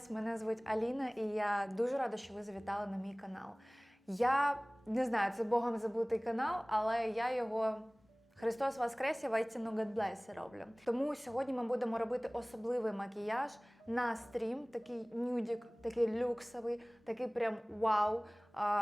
гайс, мене звуть Аліна, і я дуже рада, що ви завітали на мій канал. Я не знаю, це Богом забутий канал, але я його Христос Воскрес, вайтіну bless роблю. Тому сьогодні ми будемо робити особливий макіяж на стрім, такий нюдік, такий люксовий, такий прям вау.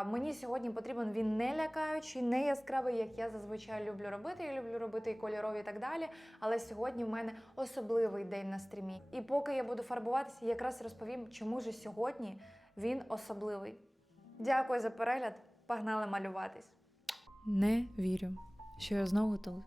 Мені сьогодні потрібен він не лякаючий, не яскравий, як я зазвичай люблю робити. Я люблю робити і кольорові і так далі. Але сьогодні в мене особливий день на стрімі. І поки я буду фарбуватися, якраз розповім, чому ж сьогодні він особливий. Дякую за перегляд. Погнали малюватись. Не вірю, що я знову тут.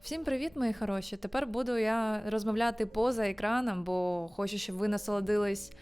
Всім привіт, мої хороші! Тепер буду я розмовляти поза екраном, бо хочу, щоб ви насолодились,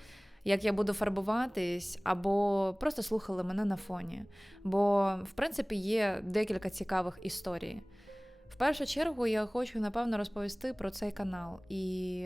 як я буду фарбуватись, або просто слухали мене на фоні. Бо, в принципі, є декілька цікавих історій. В першу чергу я хочу, напевно, розповісти про цей канал. І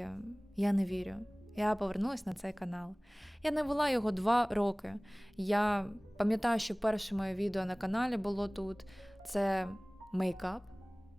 я не вірю. Я повернулася на цей канал. Я не була його два роки. Я пам'ятаю, що перше моє відео на каналі було тут. Це мейкап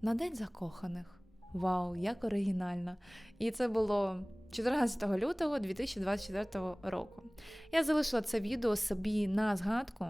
на День закоханих. Вау, як оригінально! І це було 14 лютого 2024 року. Я залишила це відео собі на згадку,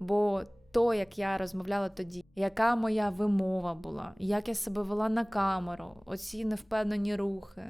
бо то, як я розмовляла тоді, яка моя вимова була, як я себе вела на камеру, оці невпевнені рухи.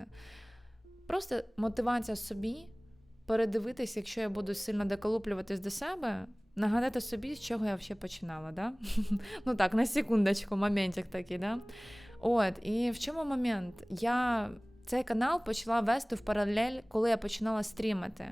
Просто мотивація собі передивитись, якщо я буду сильно доколуплюватись до себе, нагадати собі, з чого я взагалі починала. Да? ну так, на секундочку, моментик такий. Да? От, і в чому момент? Я цей канал почала вести в паралель, коли я починала стрімити.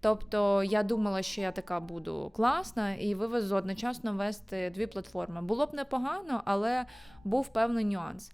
Тобто я думала, що я така буду класна і вивезу одночасно вести дві платформи. Було б непогано, але був певний нюанс.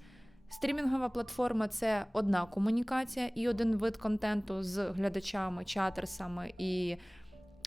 Стрімінгова платформа це одна комунікація і один вид контенту з глядачами, чатерсами і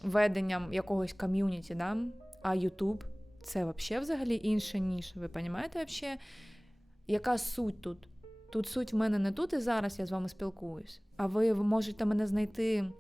веденням якогось ком'юніті. Да? А YouTube це взагалі взагалі інша ніша. Ви розумієте, яка суть тут? Тут суть в мене не тут і зараз я з вами спілкуюсь, а ви можете мене знайти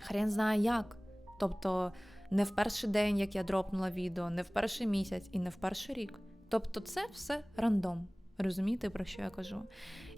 хрен знає як. Тобто не в перший день, як я дропнула відео, не в перший місяць і не в перший рік. Тобто, це все рандом. Розумієте, про що я кажу?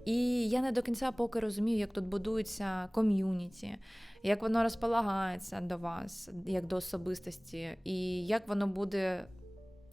І я не до кінця поки розумію, як тут будується ком'юніті, як воно розполагається до вас, як до особистості, і як воно буде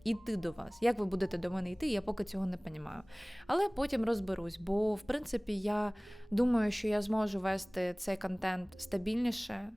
йти до вас. Як ви будете до мене йти, я поки цього не розумію. Але потім розберусь, бо в принципі я думаю, що я зможу вести цей контент стабільніше,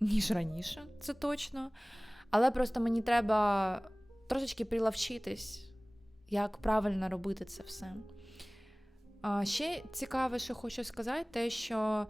ніж раніше, це точно. Але просто мені треба трошечки прилавчитись як правильно робити це все. А Ще цікаве, що хочу сказати, те, що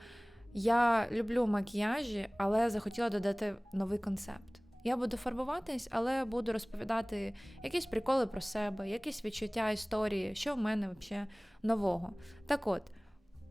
я люблю макіяжі, але захотіла додати новий концепт. Я буду фарбуватись, але буду розповідати якісь приколи про себе, якісь відчуття історії, що в мене взагалі нового. Так от,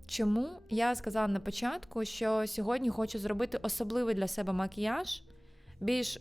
чому я сказала на початку, що сьогодні хочу зробити особливий для себе макіяж, більш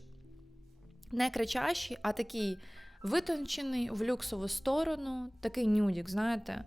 не кричащий, а такий витончений в люксову сторону, такий нюдік, знаєте.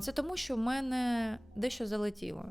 Це тому, що в мене дещо залетіло.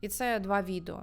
І це два відео.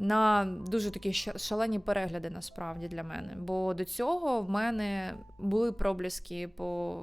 На дуже такі шалені перегляди насправді для мене. Бо до цього в мене були пробліски по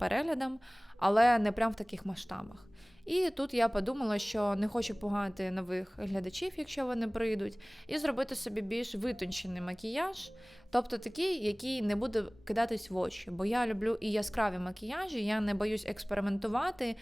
переглядам, але не прям в таких масштабах. І тут я подумала, що не хочу погати нових глядачів, якщо вони прийдуть, і зробити собі більш витончений макіяж, тобто такий, який не буде кидатись в очі. Бо я люблю і яскраві макіяжі, я не боюсь експериментувати.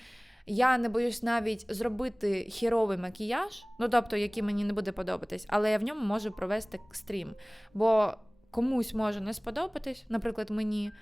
Я не боюсь навіть зробити хіровий макіяж, ну тобто, який мені не буде подобатись, але я в ньому можу провести стрім. Бо комусь може не сподобатись, наприклад, мені.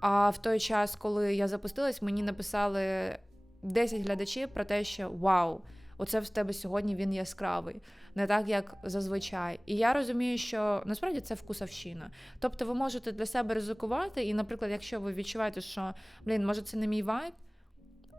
А в той час, коли я запустилась, мені написали 10 глядачів про те, що вау, оце в тебе сьогодні він яскравий, не так як зазвичай. І я розумію, що насправді це вкусовщина. Тобто ви можете для себе ризикувати, і, наприклад, якщо ви відчуваєте, що блін, може це не мій вайб,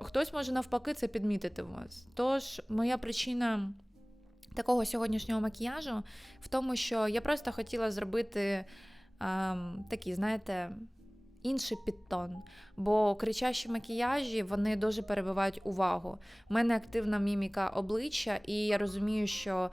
хтось може навпаки це підмітити у вас. Тож, моя причина. Такого сьогоднішнього макіяжу в тому, що я просто хотіла зробити ем, такі, знаєте, інший підтон. Бо кричащі макіяжі вони дуже перебивають увагу. У мене активна міміка обличчя, і я розумію, що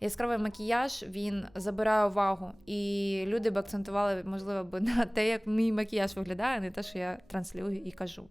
яскравий макіяж він забирає увагу. І люди б акцентували, можливо, б на те, як мій макіяж виглядає, а не те, що я транслюю і кажу.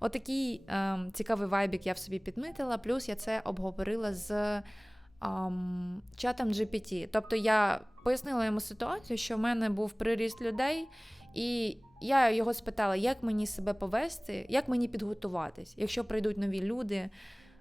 Отакий ем, цікавий вайбік я в собі підмітила, плюс я це обговорила з ам, чатом GPT. Тобто я пояснила йому ситуацію, що в мене був приріст людей, і я його спитала, як мені себе повести, як мені підготуватись, якщо прийдуть нові люди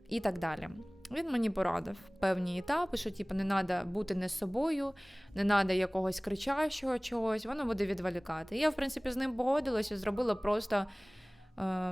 і так далі. Він мені порадив певні етапи, що типу, не треба бути не собою, не треба якогось кричащого чогось, воно буде відволікати. Я, в принципі, з ним погодилася, зробила просто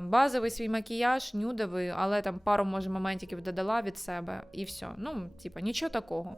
базовий свій макіяж, нюдовий, але там пару, може, моментиків додала від себе і все. Ну, типу, нічого такого.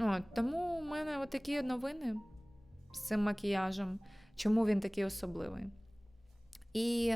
От, тому у мене такі новини з цим макіяжем, чому він такий особливий. І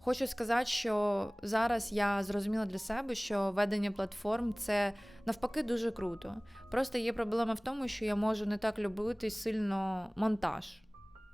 хочу сказати, що зараз я зрозуміла для себе, що ведення платформ це навпаки дуже круто. Просто є проблема в тому, що я можу не так любити сильно монтаж.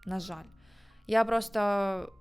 На жаль. Я просто,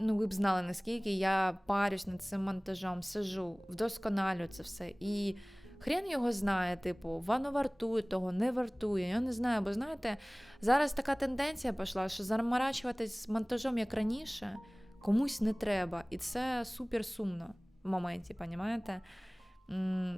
ну ви б знали, наскільки я парюсь над цим монтажом, сижу, вдосконалю це все. І хрен його знає, типу, воно вартує того, не вартує. Я не знаю, бо знаєте, зараз така тенденція пішла, що заморачуватись з монтажом як раніше комусь не треба. І це супер сумно в моменті, понімаєте?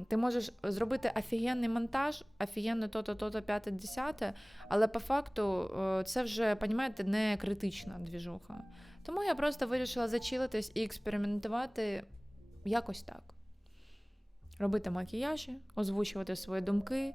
Ти можеш зробити офігенний монтаж, офігенно то-то, то-то, п'яте, десяте, але по факту е, це вже, понімаєте, не критична двіжуха. Тому я просто вирішила зачилитись і експериментувати якось так. Робити макіяжі, озвучувати свої думки,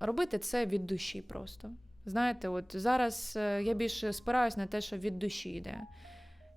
робити це від душі просто. Знаєте, от зараз е, я більше спираюсь на те, що від душі йде.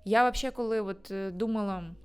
Я взагалі, коли от е, думала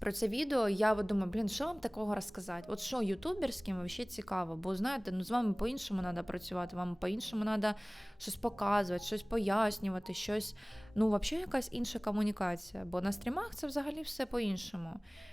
про це відео, я от думаю, блін, що вам такого розказати? От що ютуберським взагалі цікаво, бо знаєте, ну з вами по-іншому треба працювати, вам по-іншому треба щось показувати, щось пояснювати, щось. Ну, взагалі якась інша комунікація. Бо на стрімах це взагалі все по-іншому.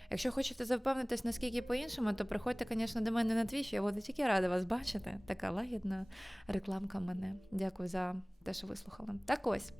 Якщо хочете запевнитись, наскільки по-іншому, то приходьте, звісно, до мене на твіч, я буду тільки рада вас бачити. Така лагідна рекламка в мене. Дякую за те, що вислухали. Так ось.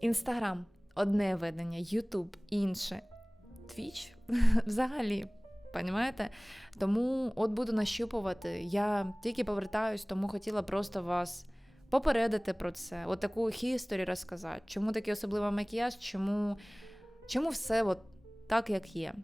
Інстаграм одне ведення, Ютуб інше. Твіч взагалі. Понімаєте? Тому от буду нащупувати. Я тільки повертаюсь, тому хотіла просто вас попередити про це, от таку хісторію розказати, чому такий особливий макіяж, чому, чому все от так, як є.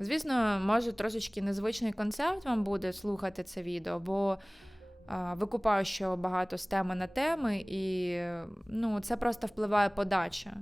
Звісно, може трошечки незвичний концепт вам буде слухати це відео, бо а, викупаю, що багато з теми на теми, і ну, це просто впливає подача.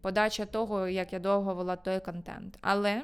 Подача того, як я довго вела той контент. Але е,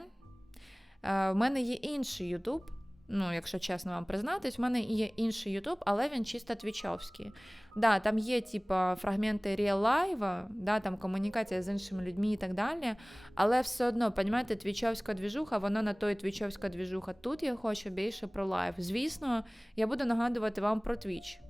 в мене є інший Ютуб. Ну, якщо чесно вам признатись, в мене є інший Ютуб, але він чисто твічовський. Да, там є, типа, фрагменти реал-лайва, да, там комунікація з іншими людьми і так далі. Але все одно, понімаєте, твічовська двіжуха, вона на той твічовська двіжуха. Тут я хочу більше про лайв. Звісно, я буду нагадувати вам про твіч.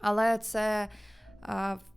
Але це.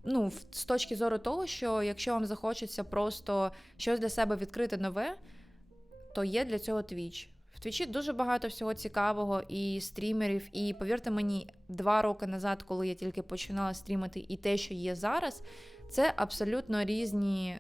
Ну, з точки зору того, що якщо вам захочеться просто щось для себе відкрити нове, то є для цього твіч. Твічі дуже багато всього цікавого і стрімерів. І повірте мені, два роки назад, коли я тільки починала стрімити, і те, що є зараз, це абсолютно різні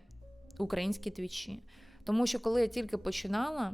українські твічі. Тому що коли я тільки починала,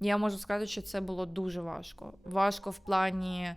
я можу сказати, що це було дуже важко. Важко в плані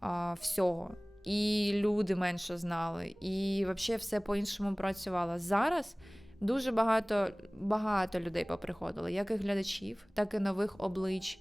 а, всього. І люди менше знали, і взагалі все по-іншому працювало. Зараз дуже багато, багато людей поприходило, як і глядачів, так і нових облич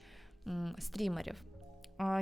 стрімерів.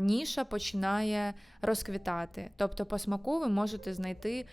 Ніша починає розквітати. Тобто, по смаку ви можете знайти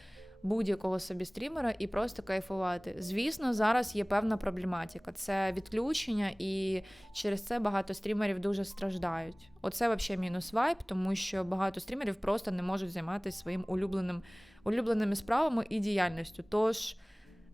будь-якого собі стрімера і просто кайфувати. Звісно, зараз є певна проблематика. Це відключення, і через це багато стрімерів дуже страждають. Оце взагалі мінус вайб, тому що багато стрімерів просто не можуть займатися своїм улюбленим, улюбленими справами і діяльністю. Тож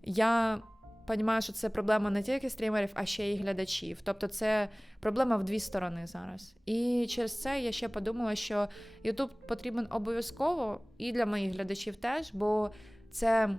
я розумію, що це проблема не тільки стрімерів, а ще й глядачів. Тобто це проблема в дві сторони зараз. І через це я ще подумала, що YouTube потрібен обов'язково і для моїх глядачів теж, бо це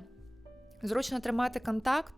зручно тримати контакт,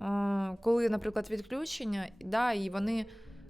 е, коли, наприклад, відключення, да, і вони.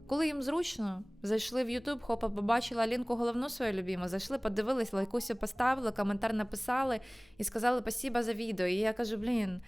Коли їм зручно, зайшли в YouTube, хопа, побачила Алінку головну свою любиму, зайшли, подивились, лайкусю поставили, коментар написали і сказали спасіба за відео. І я кажу, блін,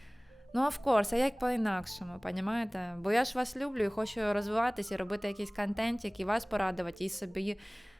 ну офкорс, а як по-інакшому, понімаєте? Бо я ж вас люблю і хочу розвиватися і робити якийсь контент, який вас порадувати і собі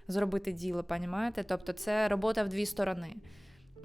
зробити діло, понімаєте? Тобто це робота в дві сторони.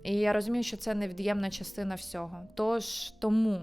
І я розумію, що це невід'ємна частина всього. Тож тому,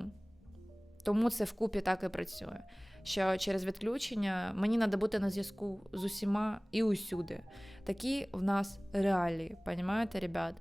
тому це вкупі так і працює. що через відключення мені треба бути на зв'язку з усіма і усюди. Такі в нас реалії, понімаєте, ребят?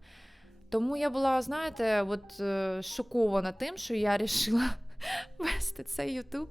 Тому я була, знаєте, от е, шокована тим, що я вирішила вести цей Ютуб.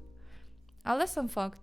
Але сам факт.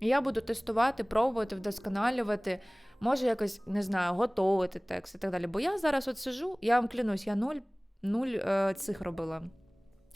Я буду тестувати, пробувати, вдосконалювати, може якось, не знаю, готувати текст і так далі. Бо я зараз от сижу, я вам клянусь, я нуль, нуль е, цих робила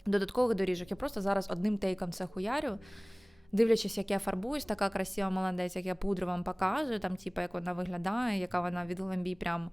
додаткових доріжок. Я просто зараз одним тейком це хуярю. Дивлячись, як я фарбуюсь, така красива молодець, як я пудру вам показую, там, типу, як вона виглядає, яка вона від глембі прям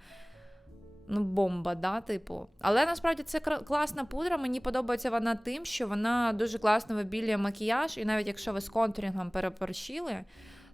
ну, бомба, да, типу. Але насправді це класна пудра. Мені подобається вона тим, що вона дуже класно вибілює макіяж, і навіть якщо ви з контурінгом переперчили,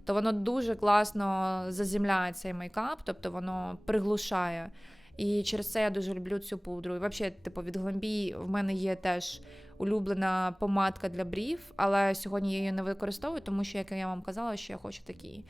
то воно дуже класно заземляє цей мейкап, тобто воно приглушає. І через це я дуже люблю цю пудру. І взагалі, типу, від Глембі в мене є теж улюблена помадка для брів, але сьогодні я її не використовую, тому що, як я вам казала, що я хочу такий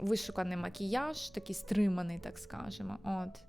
вишуканий макіяж, такий стриманий, так скажемо. От.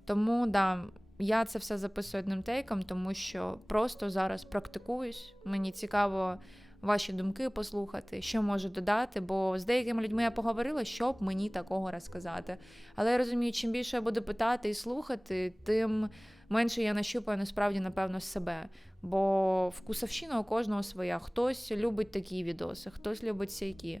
Тому да, я це все записую одним тейком, тому що просто зараз практикуюсь. Мені цікаво ваші думки послухати, що можу додати, бо з деякими людьми я поговорила, що б мені такого розказати. Але я розумію, чим більше я буду питати і слухати, тим менше я нащупаю насправді, напевно, себе. Бо вкусовщина у кожного своя. Хтось любить такі відоси, хтось любить сякі.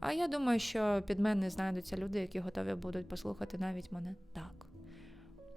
А я думаю, що під мене знайдуться люди, які готові будуть послухати навіть мене так.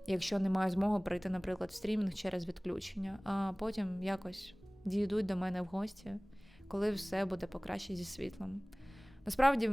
Якщо не маю змоги прийти, наприклад, в стрімінг через відключення, а потім якось дійдуть до мене в гості, коли все буде покраще зі світлом. Насправді,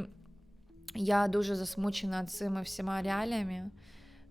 я дуже засмучена цими всіма реаліями,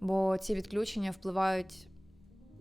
бо ці відключення впливають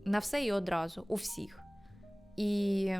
на все і одразу, у всіх. І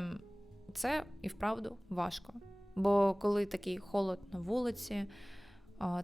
це і вправду важко. Бо коли такий холод на вулиці,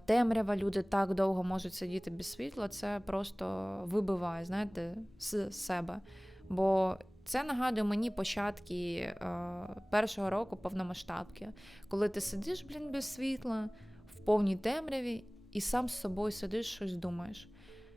темрява, люди так довго можуть сидіти без світла, це просто вибиває, знаєте, з себе. Бо це нагадує мені початки е, першого року повномасштабки, коли ти сидиш, блін, без світла, в повній темряві, і сам з собою сидиш, щось думаєш.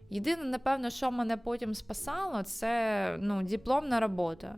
Єдине, напевно, що мене потім спасало, це ну, дипломна робота.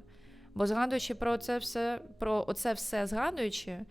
Бо згадуючи про це все, про оце все згадуючи,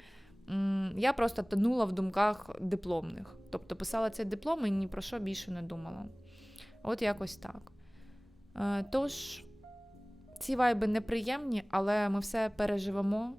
я просто тонула в думках дипломних. Тобто писала цей диплом і ні про що більше не думала. От якось так. Е, Тож, ці вайби неприємні, але ми все переживемо,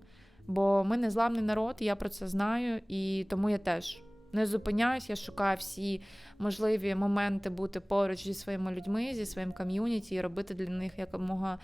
бо ми не зламний народ, я про це знаю, і тому я теж не зупиняюсь, я шукаю всі можливі моменти бути поруч зі своїми людьми, зі своїм ком'юніті і робити для них якомога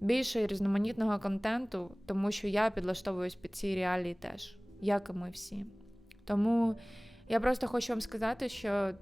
більше різноманітного контенту, тому що я підлаштовуюсь під ці реалії теж, як і ми всі. Тому я просто хочу вам сказати, що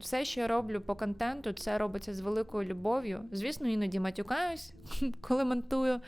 все, що я роблю по контенту, це робиться з великою любов'ю. Звісно, іноді матюкаюсь, коли монтую.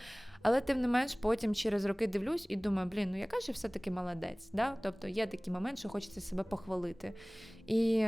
Але тим не менш, потім через роки дивлюсь і думаю, блін, ну яка ж все-таки молодець. Да? Тобто є такий момент, що хочеться себе похвалити. І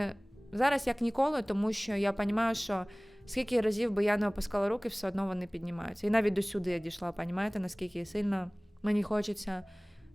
зараз як ніколи, тому що я розумію, що скільки разів би я не опускала руки, все одно вони піднімаються. І навіть до сюди я дійшла, розумієте, наскільки сильно мені хочеться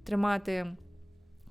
тримати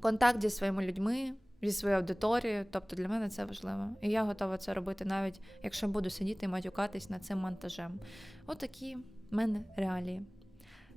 контакт зі своїми людьми, зі своєю аудиторією. Тобто для мене це важливо. І я готова це робити, навіть якщо буду сидіти і матюкатись над цим монтажем. Отакі в мене реалії.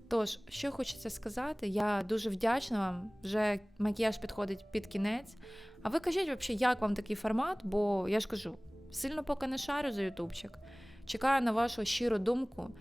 Тож, що хочеться сказати, я дуже вдячна вам. Вже макіяж підходить під кінець. А ви кажіть, взагалі, як вам такий формат? Бо я ж кажу, сильно поки не шарю за ютубчик. Чекаю на вашу щиру думку.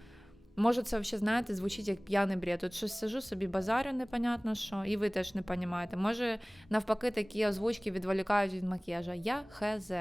Може, це взагалі, знаєте, звучить як п'яний бред. От щось сижу собі базарю, непонятно що, і ви теж не розумієте. Може, навпаки, такі озвучки відволікають від макіяжа. Я хз.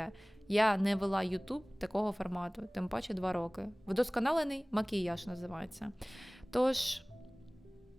Я не вела Ютуб такого формату, тим паче два роки. Вдосконалений макіяж називається. Тож,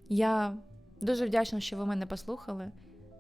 я дуже вдячна, що ви мене послухали,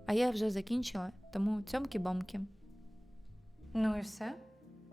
а я вже закінчила, тому цьомки-бомки. Ну і все.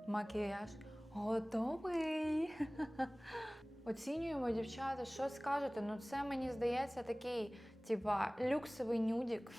Макіяж готовий. Оцінюємо, дівчата, що скажете? Ну, це мені здається такий, типа, люксовий нюдік.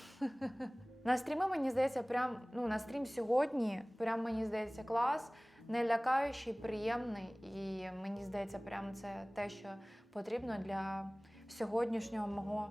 На стріми, мені здається, прям ну, на стрім сьогодні, прям мені здається, клас, не лякаючий, приємний. І мені здається, прям це те, що потрібно для сьогоднішнього мого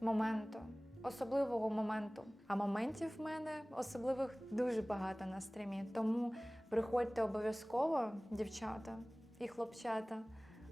моменту, особливого моменту. А моментів в мене особливих дуже багато на стрімі. Тому приходьте обов'язково, дівчата і хлопчата.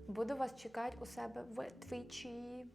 Буду вас чекати у себе в твічі.